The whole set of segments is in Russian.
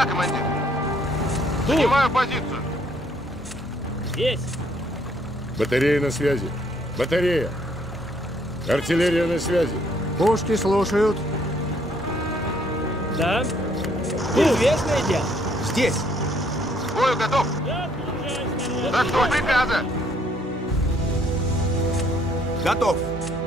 Да, командир. Тут. Занимаю позицию. Здесь. Батарея на связи. Батарея. Артиллерия на связи. Пушки слушают. Да. Известное дело. Здесь! К бою готов. Так что приказа. Готов!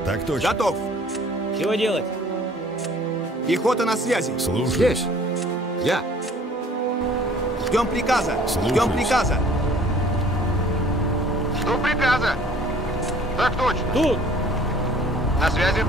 Так точно. Готов! Чего делать? Пехота на связи! Слушаюсь. Здесь. Я. Ждем приказа! Ждем приказа! Жду приказа. Так точно. Тут. На связи.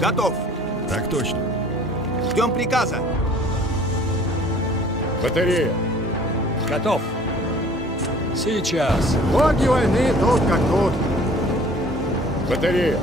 Готов! Так точно. Ждем приказа! Батарея. Готов. Сейчас. Боги войны тут как тут. Батарея.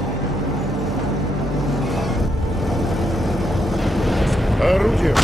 Орудие.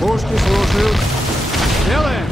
Пушки слушают. Делаем.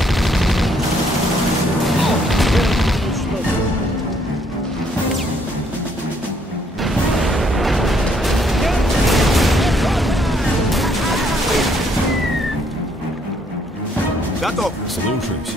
Готов! Слушаюсь.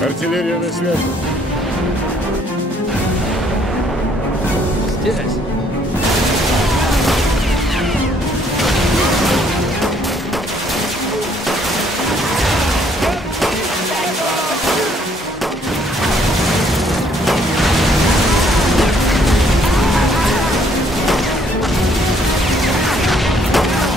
Артиллерия на связи. Здесь.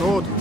Тут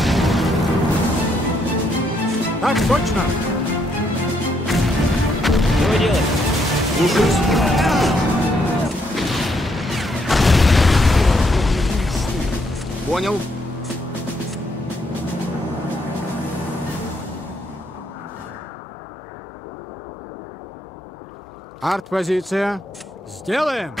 Арт-позиция. Сделаем.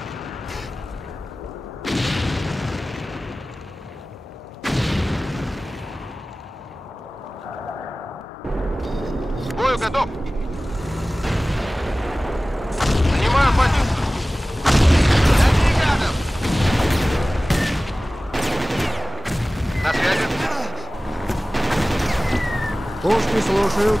Слушают.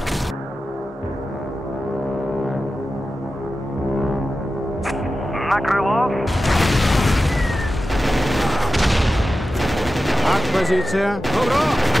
На крыло. Арт-позиция. Добро.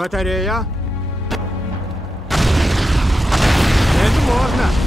Батарея. Это можно.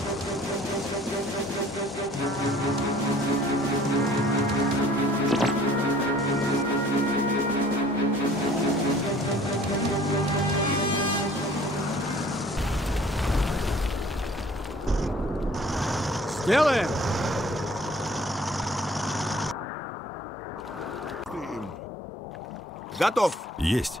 Готов. Есть.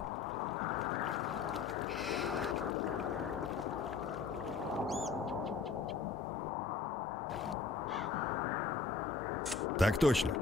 Так точно.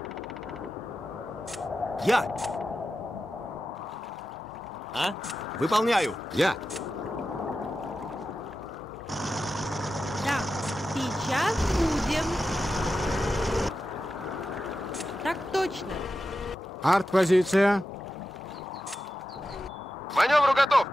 Я. А? Выполняю. Я. Да, сейчас будем. Так точно. Арт-позиция. Маневру готов.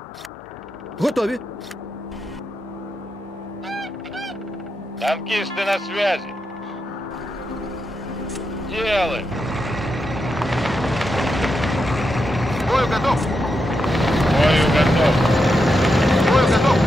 Готовы. Танкисты на связи. Делаем. К бою готов. Бою готов. К бою готов.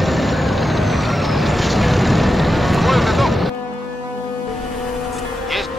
К бою готов. Есть.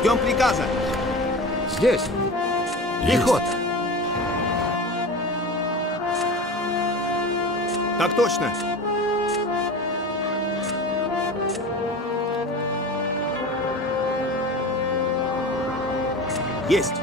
Ждем приказа. Здесь. Есть. Пехота. Так точно. Есть.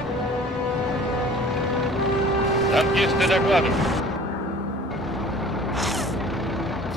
Танкисты докладывают.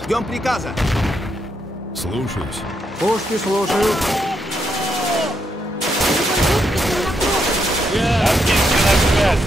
Ждем приказа. Слушаюсь. Пушки слушают. Танкисты на связи.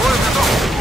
Бой готов.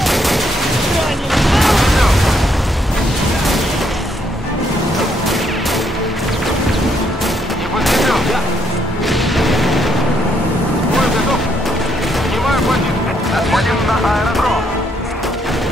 Отходим на аэродром.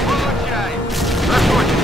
Получай. Заходим.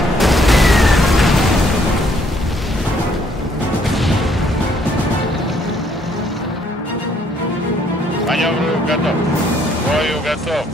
Маневрую готов. Бою готов.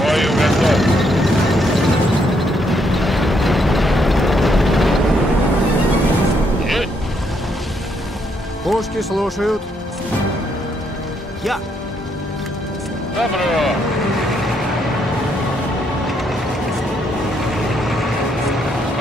Бою готов. Пушки слушают. Я. Добро.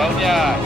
Исполняй.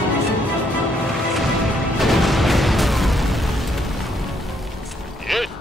Есть.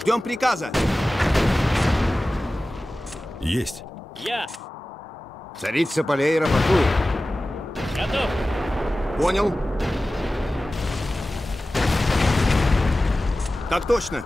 Ждем приказа. Есть. Я. Царица полей рапортует. Готов. Понял. Так точно.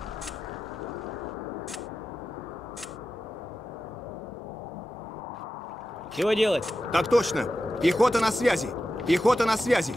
Чего делать? Так точно. Пехота на связи. Пехота на связи.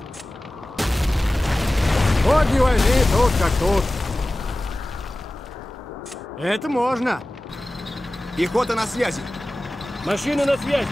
Вот не возьми, тут как тут. Это можно. Пехота на связи. Машина на связи.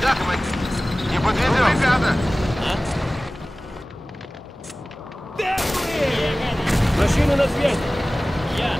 Да, командир. Не подведем. Бригада. Машина на связи. Я.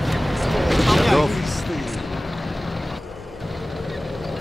Выполняю.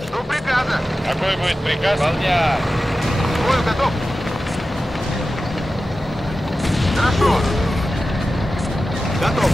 Жду приказа. Какой будет приказ? Исполняй. Бою готов. Хорошо. Готов.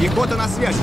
Пехота на связи.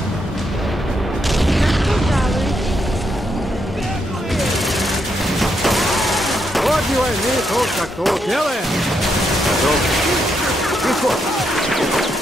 Огни войны, тут как тут. Левая. Пехот!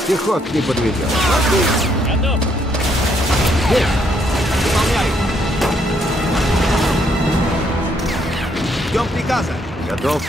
Пехот не подведет. Готов. Выполняю. Ждем приказа. Готов.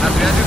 На связи.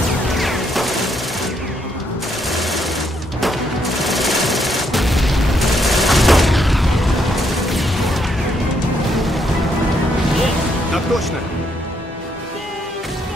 Так точно.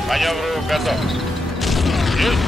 Маневру готов. Есть.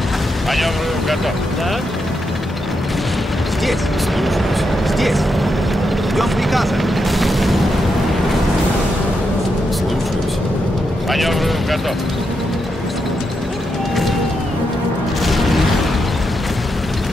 Маневру готов. Так. Здесь. Слушаюсь. Здесь. Ждем приказа. Маневру готов.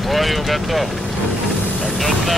Бою готов. Так точно.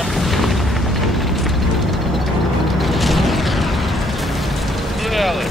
Делай.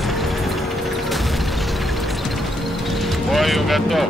Бою готов.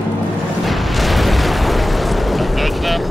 Так точно.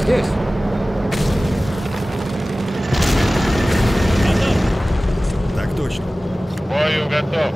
Здесь. Бою готов.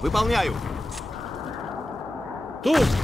Выполняю. Тут.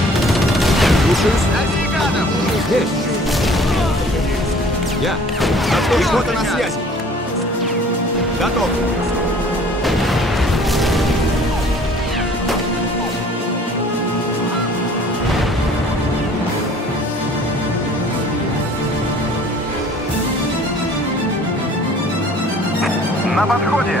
На подходе.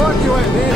Огни войны,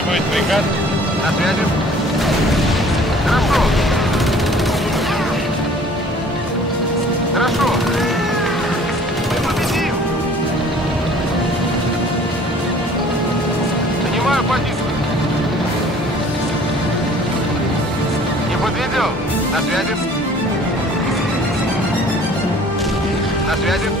На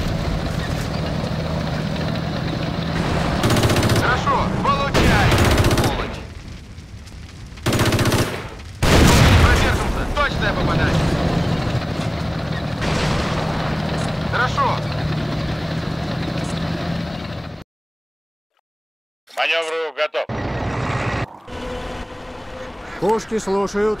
Пушки слушают.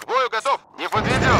К бою готов. Не подведем.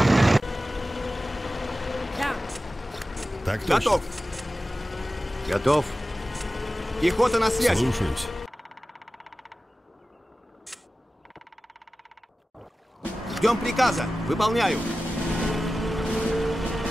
Да. Так точно. Готов. Готов. Пехота на связи. Слушаюсь. Ждем приказа. Выполняю.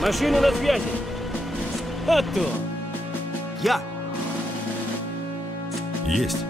Машина на связи. А то. Я. Есть.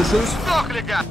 Bruxos.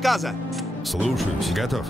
Приказа. Слушаюсь. Готов.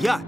Я.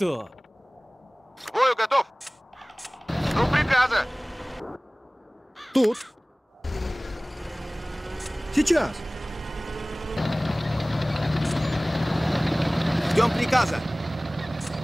А то. К бою готов. Жду приказа. Тут. Сейчас. Ждем приказа.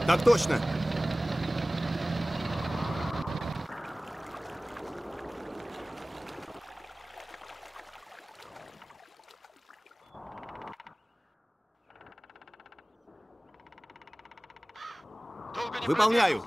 Так точно. Долго не Выполняю.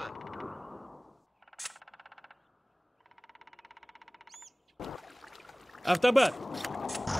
Автобат.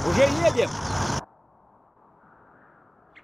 Уже едем.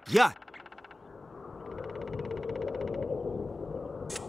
Я.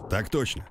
Так точно.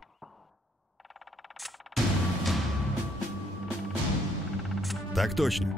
Так точно.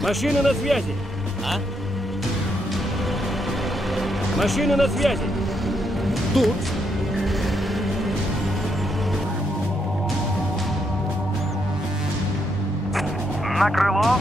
Машина на связи. А? Машина на связи. Тут. На крыло.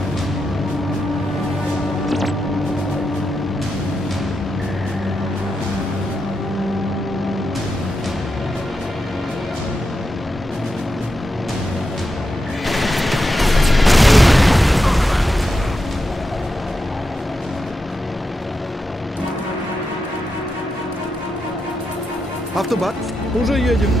Уже едем.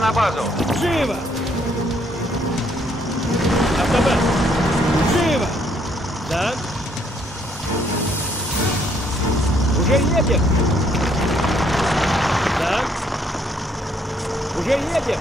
на базу! Живо! Автобат! Живо! Да? Уже едем! Да? Уже едем!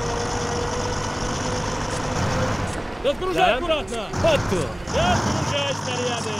Разгружай да? аккуратно! Оттуда! Разгружай снаряды!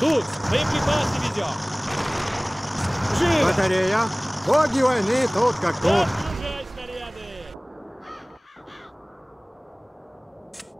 Тут боеприпасы ведем! Живо! Батарея! Боги войны тут как тут! Разгружай!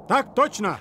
Так точно!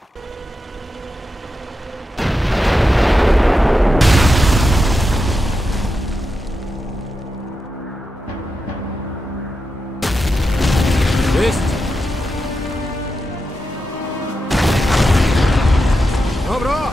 Есть! Добро!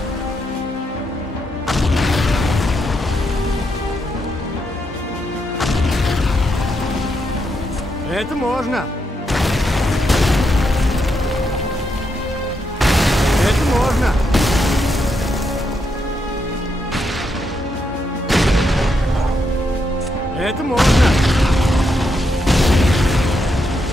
Это можно!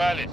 Vale.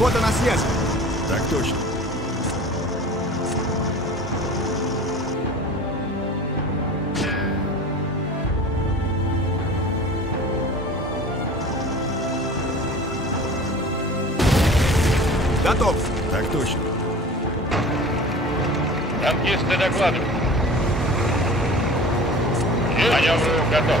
Маневру готов.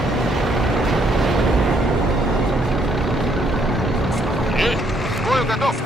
Есть. К бою готов.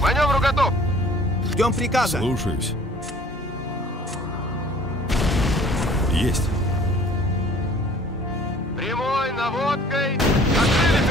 Маневру готов. Ждем приказа. Слушаюсь. Есть. Прямой наводкой. Открыли.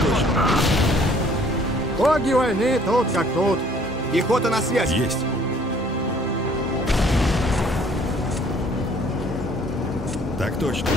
Боги войны тут как тут. Пехота на связи. Есть. Точно.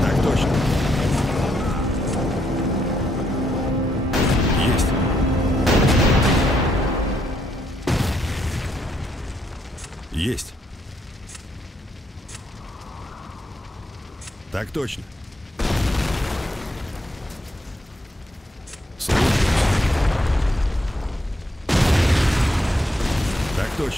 Так точно. Есть. Есть. Так точно.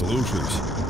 Готов.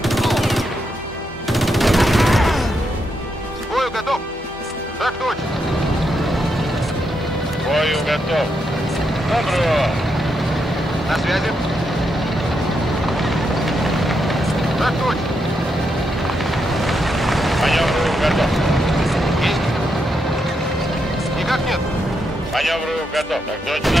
Маневру готов. Так точно.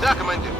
Да, командир.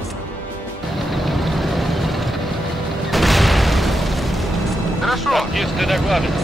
Хорошо. Танкисты докладывают.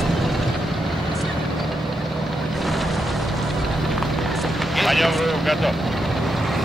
Есть. Маневру готов.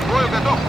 Бою готов.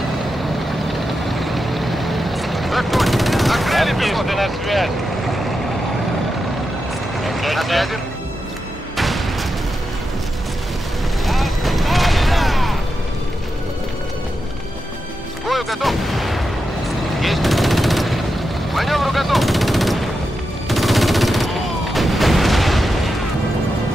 Так точно. Закрыли Танкисты на связи. Так На точно. связи.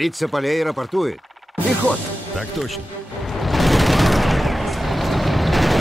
Царица полей рапортует. Пехота. Так точно.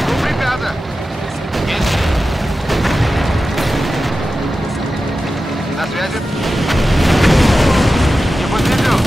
Ну, приказа. Есть. На связи. Не подведем.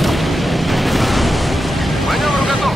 Маневр готов.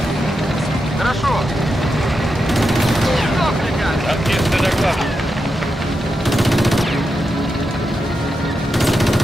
Хорошо. Танкисты докладывают.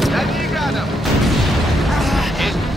Гони гадом. Есть.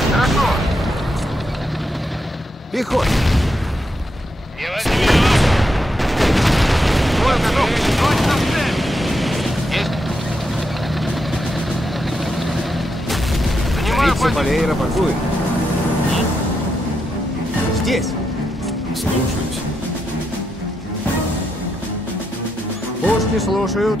Слушают.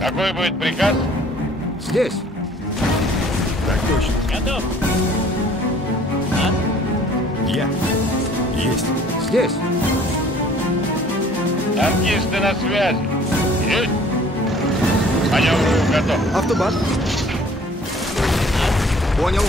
Какой будет приказ? Здесь. Так точно. Готов. Я. Есть. Здесь. Танкисты на связи. Есть. Маневр готов. Автобат. Понял.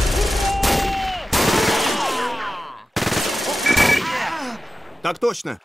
Так точно.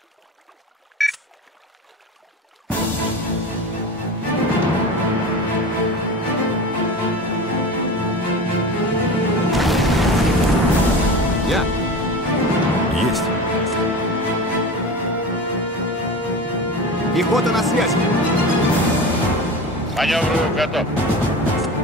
Маневр готов.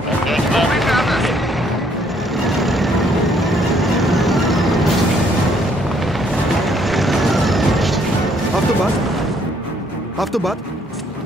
Так точно. Приказа. Автобат. Автобат.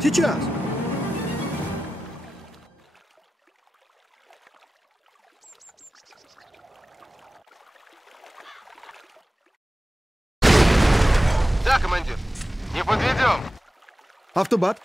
Сейчас. Да, командир. Не подведем. Автобат.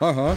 Ага.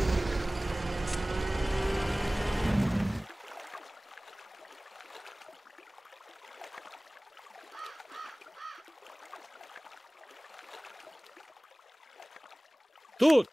Тут.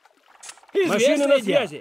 Машины на связи.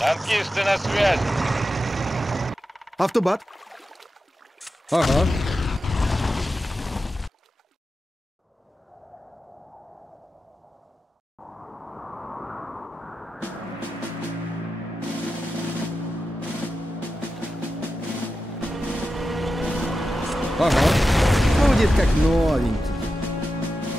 Танкисты на связи. Автобат. Ага. Ага.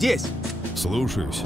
Здесь. Слушаюсь.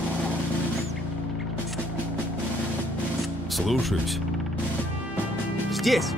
Слушаюсь. Здесь.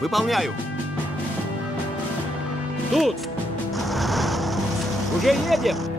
Выполняю. Тут. Уже едем.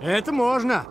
Это можно.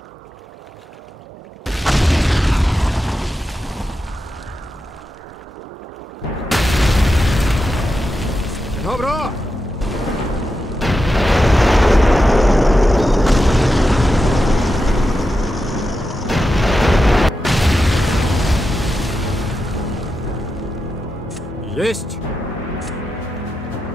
Добро!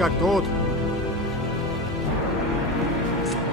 Как тут.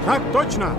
Так точно.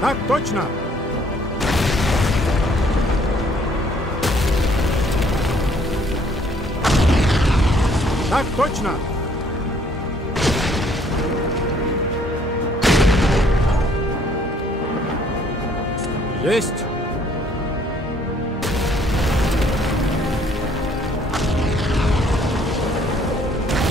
Так точно.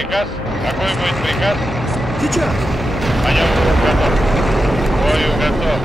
Приказ? Какой будет приказ? Сейчас. Маневр готов. Бою готов.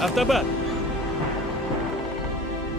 Автобат!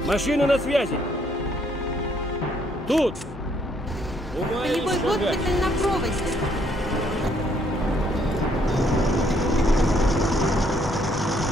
Машина на связи! Тут! Полевой госпиталь на проводе.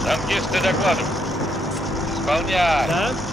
Танкисты докладывают. Исполняй. Да?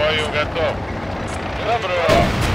Бою готов. Добро.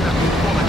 だ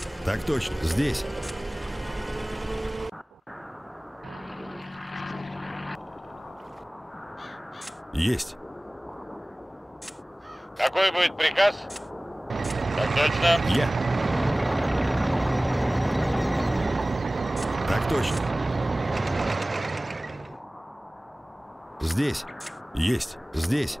Есть. Здесь.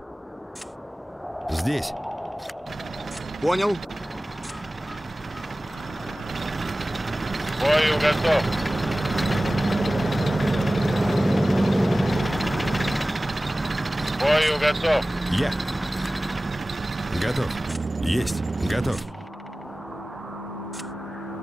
Здесь. Понял. Бою готов. Бою готов. Я. Готов. Есть. Готов.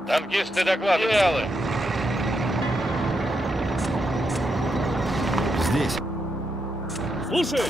Танкисты докладывают. Слушай!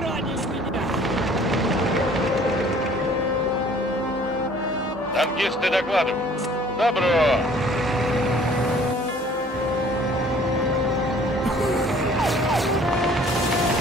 Ранили меня! Танкисты докладывают. Добро!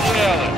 Материалы.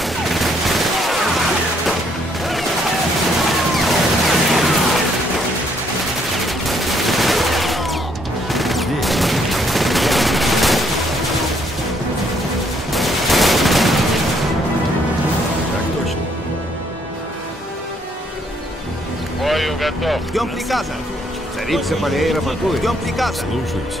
Фрица Полей рапортует. Ждем приказ. Слушаюсь.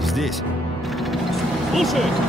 Здесь. Слушаюсь.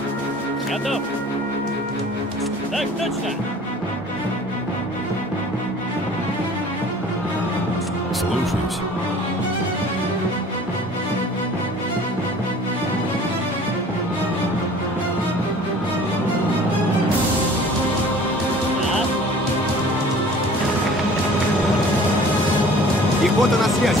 Пехота на связи.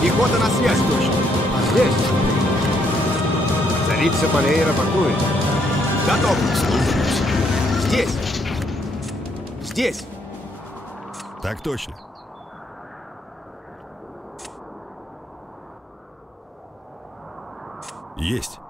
Пехота на связи. Здесь. Царица полей рапортует. Готов. Здесь. Здесь. Так точно. Есть.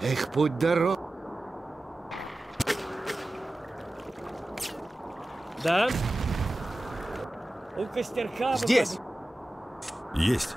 Эх, путь дорог. Да. У костерка... Здесь. Есть.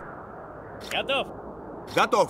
Готов. Готов.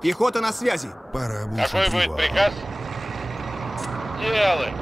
Пехота на связи. Пора Какой будет его. приказ? Делай.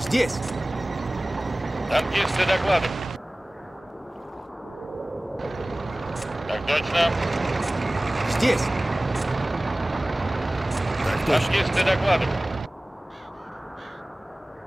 Здесь. Танкисты докладывают. Так точно. Здесь. Так точно. Танкисты докладывают.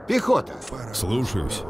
Пехота. Слушаюсь.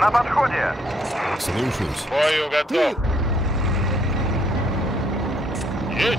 На подходе. Слушаюсь. Бою готов. Есть.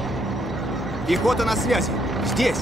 Пехота на связи. Здесь.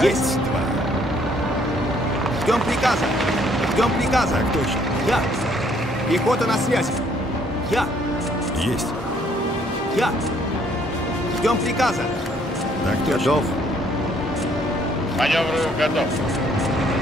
Есть. Два. Ждем приказа. Ждем приказа. Так точно. Я. Пехота на связи. Я. Есть. Я. Ждем приказа. Так точно. Готов. Маневру готов.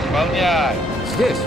Исполняй. Здесь.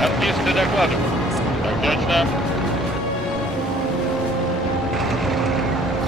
Танкисты докладывают. Так точно.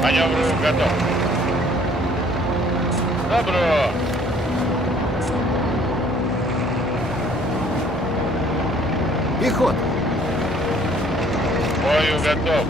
Маневру готов. Добро. Пехота. К Бою готов.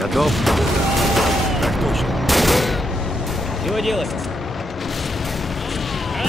Готов. Так точно. Чего делать? А?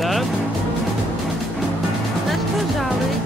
Да. Что жалуетесь?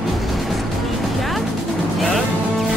Сейчас будет.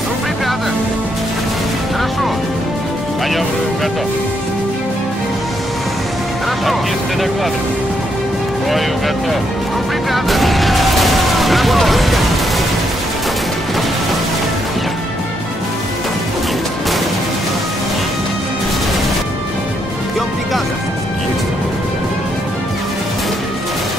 Жду приказа. Хорошо. Маневру готов. Хорошо. Танкисты докладывают. К Бою готов.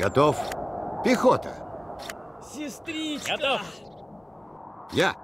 Готов. Пехота. Сестричка! Готов! Я.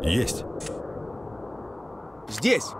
Есть. Здесь.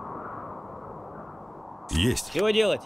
Есть. Чего делать?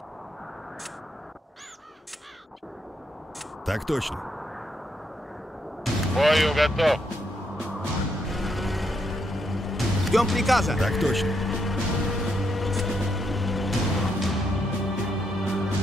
Так точно. Бою готов. Ждем приказа. Так точно.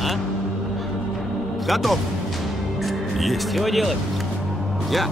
А? Готов. Есть. Чего делать? Я.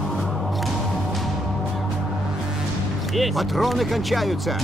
Есть! Патроны кончаются.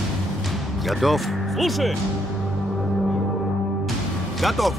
Готов. Слушай! Готов.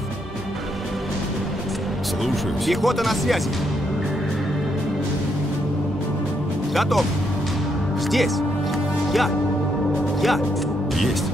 Слушаюсь. Пехота на связи. Готов. Здесь. Я. Я. Есть.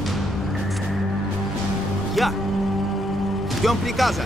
Я. Ждем приказа.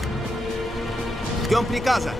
Ждем приказа.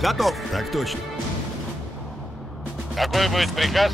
Готов. Так точно. Какой будет приказ?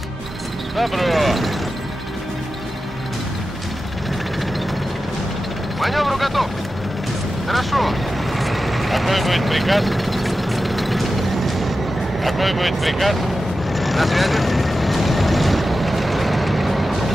Добро. Маневру готов. Хорошо. Какой будет приказ? Какой будет приказ? На связи.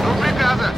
Ну, приказа.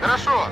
Хорошо.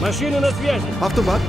Машина на связи! Автобат.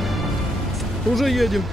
Уже едем.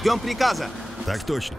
Ждем приказа. Так точно.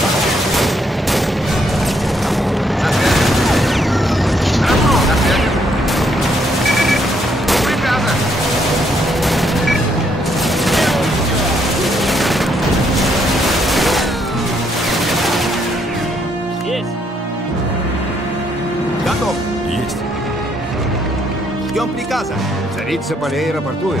Царица полей рапортует.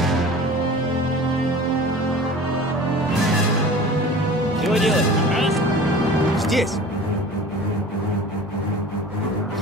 Чего делать? А? Здесь.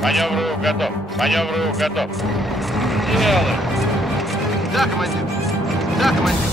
Маневру готов. Маневру готов. Делай. Да, командир. Да, командир.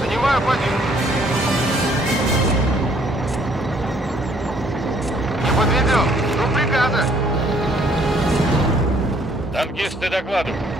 Занимаю позицию. Не подведем. Ну, приказа. Танкисты докладывают.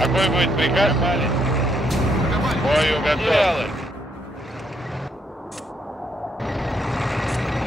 Какой будет приказ? Бою готов. Делай.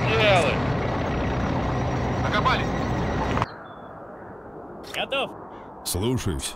Делай. Накопали. Готов! Слушаюсь.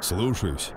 Слушаюсь.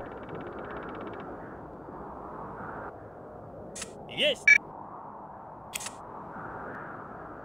Есть!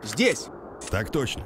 Здесь. Так точно.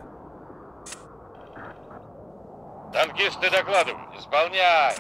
Танкисты докладывают. Исполняй.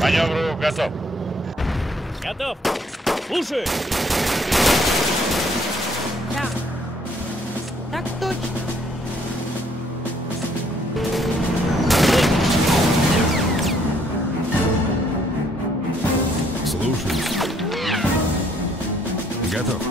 Маневру готов. Готов! Слушаю! Да. Так точно. Слушаюсь. Готов.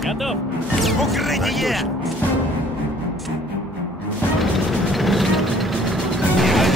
Готов! Укрытие!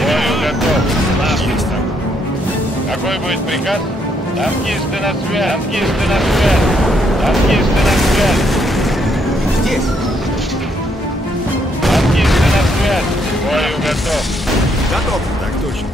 Бою готов. Есть. Какой будет приказ? Танкисты на связь. Танкисты на связь. Танкисты на связь. Здесь. Танкисты на связь. Бою готов. Готов. Так точно.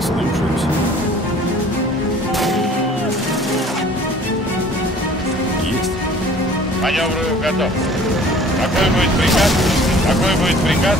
Слушаюсь. Есть. Маневру готов. Какой будет приказ? Какой будет приказ?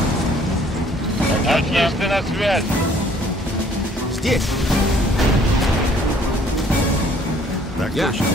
Танкисты на связь. Здесь. Так Я. точно.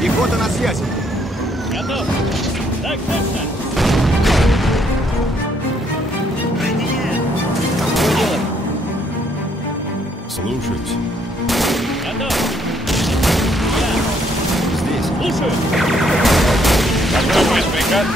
Пехота на связи. Готов! Так точно! Слушаюсь. Готов! Здесь. Слушаю! Какой будет приказ?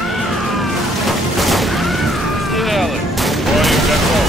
Делай. Бою готов.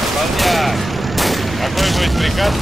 Выполняй. Какой будет приказ?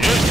Есть.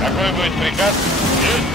Какой будет приказ? Есть.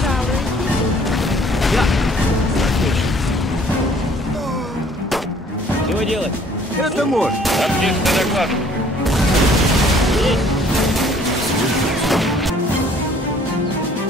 Жалуетесь? Чего делать? Это можно. Танкисты докладывают.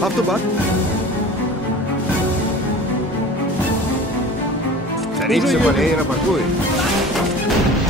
Автобат. Царица полей рапортует.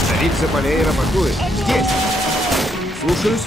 Царица полей рапортует. Здесь. Слушаюсь.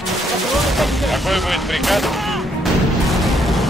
Какой будет приказ?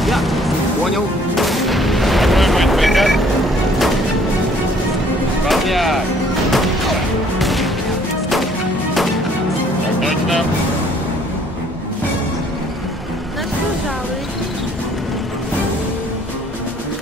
Я. Понял. Какой будет приказ? Выполняй. Точно. На что жалуетесь?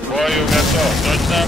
Бою готов. Точно.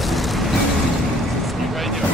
Не пойдет.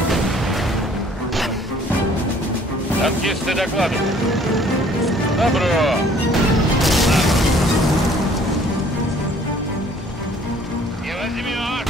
Танкисты докладывают. Добро. Не возьмешь.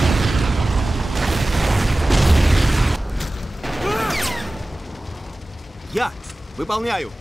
Я. Выполняю.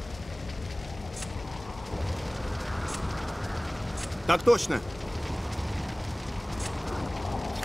Так точно.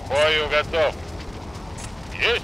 Бою готов. Есть.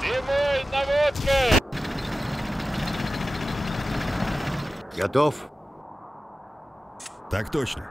Прямой наводкой. Готов. Так точно.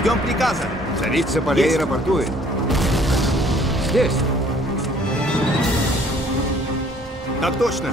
Ждем приказа. Царица полей Есть. рапортует. Здесь. Так точно.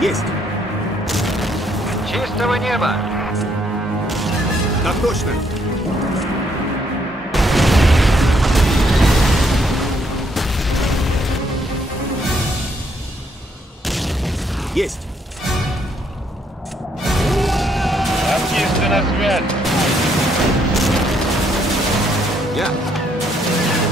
Есть. Чистого неба! Так точно. Есть.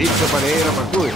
Царица полей рапортует.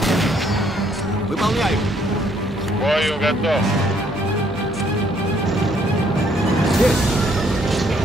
Выполняю. К бою готов. Здесь.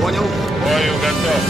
Понял. К бою готов.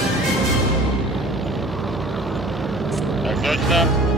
Так точно.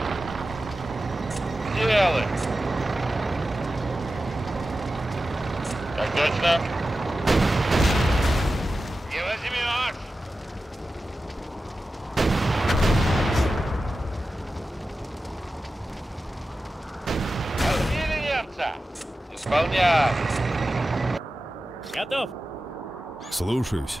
Слушаюсь.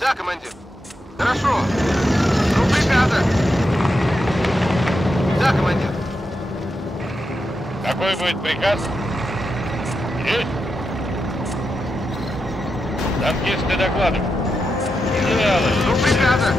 Да, командир. Хорошо. Ну, бригада. Да, командир. Какой будет приказ? Есть. Танкисты докладывают. Делай. Ну, бригада.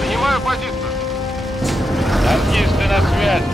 Занимаю позицию. Танкисты на связь.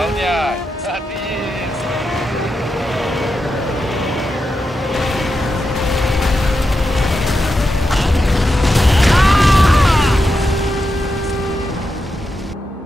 Отлично.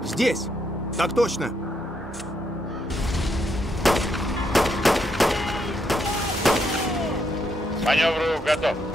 Здесь. Так точно. Маневру готов.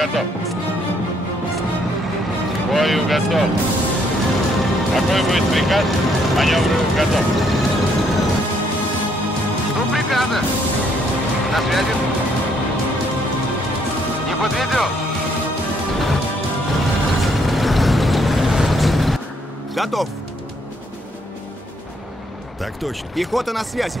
Точно. Пехота на связи.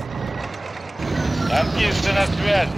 Танкисты на связи.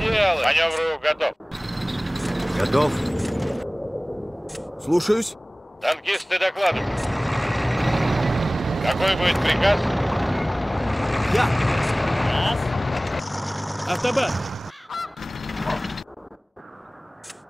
Делай. Маневру готов. Готов. Слушаюсь. Танкисты докладывают. Какой будет приказ? Я. Раз. Автобан.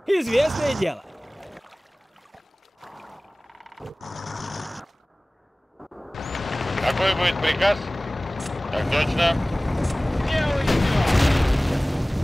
Известное дело. Какой будет приказ? Точно.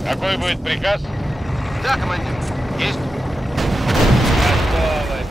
Какой будет приказ? Да, командир. Есть.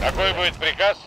Какой будет приказ?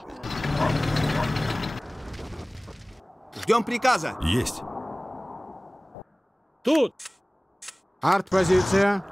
Ждем приказа. Есть. Тут. Арт-позиция.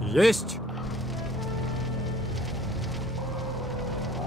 Есть.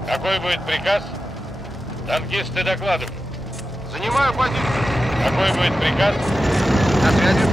Какой будет приказ? Танкисты докладывают. Занимаю позицию. Какой будет приказ? На связи.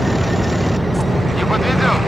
Не подведем.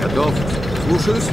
Готов. Слушаюсь.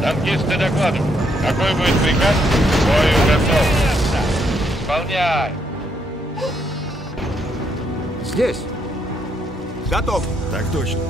Танкисты докладывают. Какой будет приказ? Бою готов. Исполняй. Здесь. Готов. Так точно.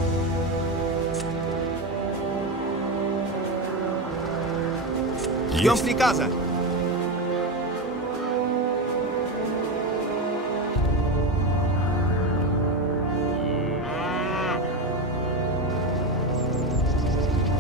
Ждем Есть. приказа.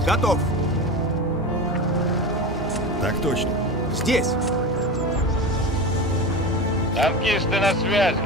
Готов. Так точно. Здесь. Танкисты на связи.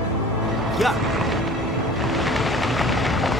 Я.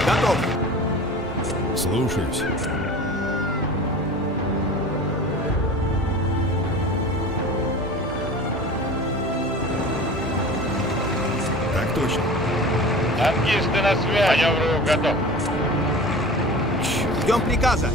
Готов. Слушаюсь. На связи. Маневру готов. Ждем приказа.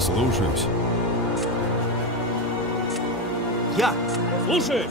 Слушаюсь. Я. Слушаюсь.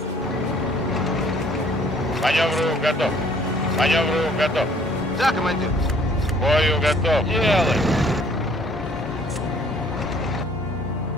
Маневру готов. Маневру готов. Да, командир. Бою готов. Делай.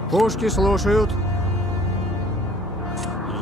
Пушки слушают.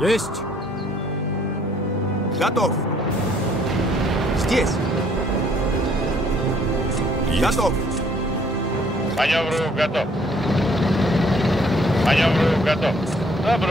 Есть. Готов. Здесь. Готов. Маневру готов. Маневру готов. Добро.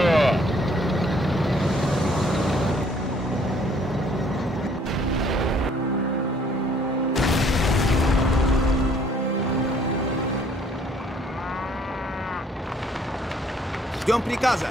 Ждем приказа.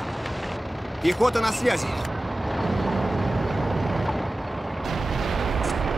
Пехота на связи.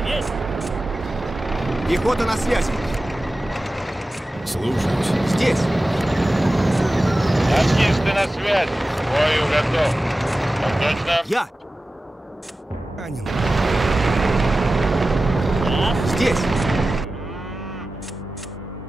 Есть. Пехота на связи. Слушаюсь. Здесь. Танкисты на связи. К Бою готов. Так точно. Я. Ранен. Здесь.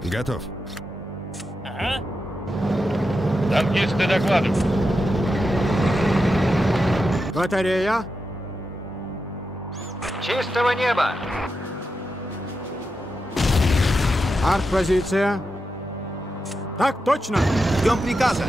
Готов. Ага. Танкисты докладывают. Батарея. Чистого неба. Арт-позиция. Так точно. Ждем приказа.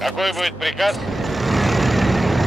Какой будет приказ?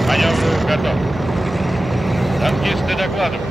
Маневру готов. Танкисты докладывают.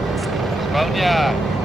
Исполняй.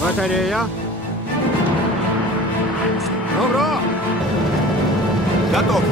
Батарея. Добро. Готов.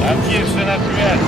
Танкисты на связи.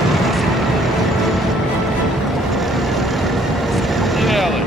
Делай.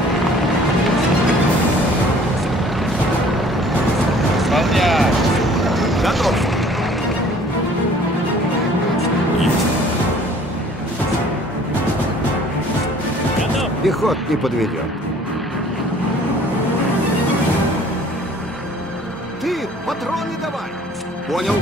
Исполняй. Готов. Готов. Пехот не подведет. Ты патроны давай. Понял.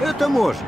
Это можно.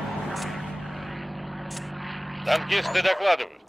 Танкисты докладывают.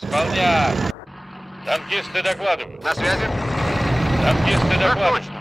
Исполняю. Танкисты докладывают. На связи. Танкисты докладывают. точно.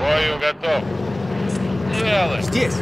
Бою готов. Делай. Здесь.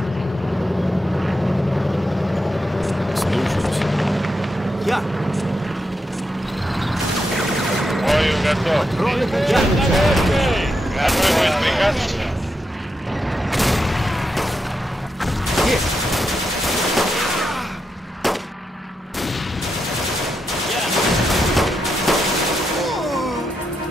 Слушаюсь. Я. Бою готов. Кролика я. Какой будет приказ? Здесь.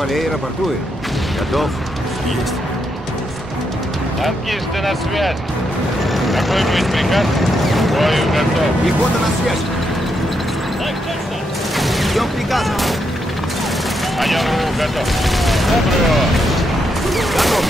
Полей рапортует. Готов. Есть. Танкисты на связи. Какой будет приказ? Бою готов. Пехота на связи. Так точно! Ждем приказа. Маневр готов. Добро. Готов.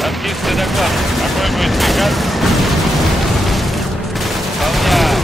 Танкисты докладывают. Какой будет приказ? Исполняю.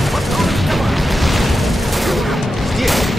Здесь.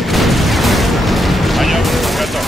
Маневр готов.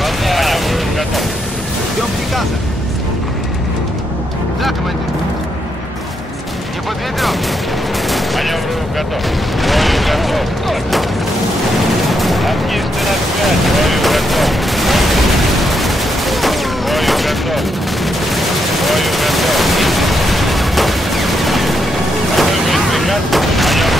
Маневр готов. Ждем приказа. Да, командир. Не подведем. Маневр готов. Бою готов. Танкисты на связь. Бою готов.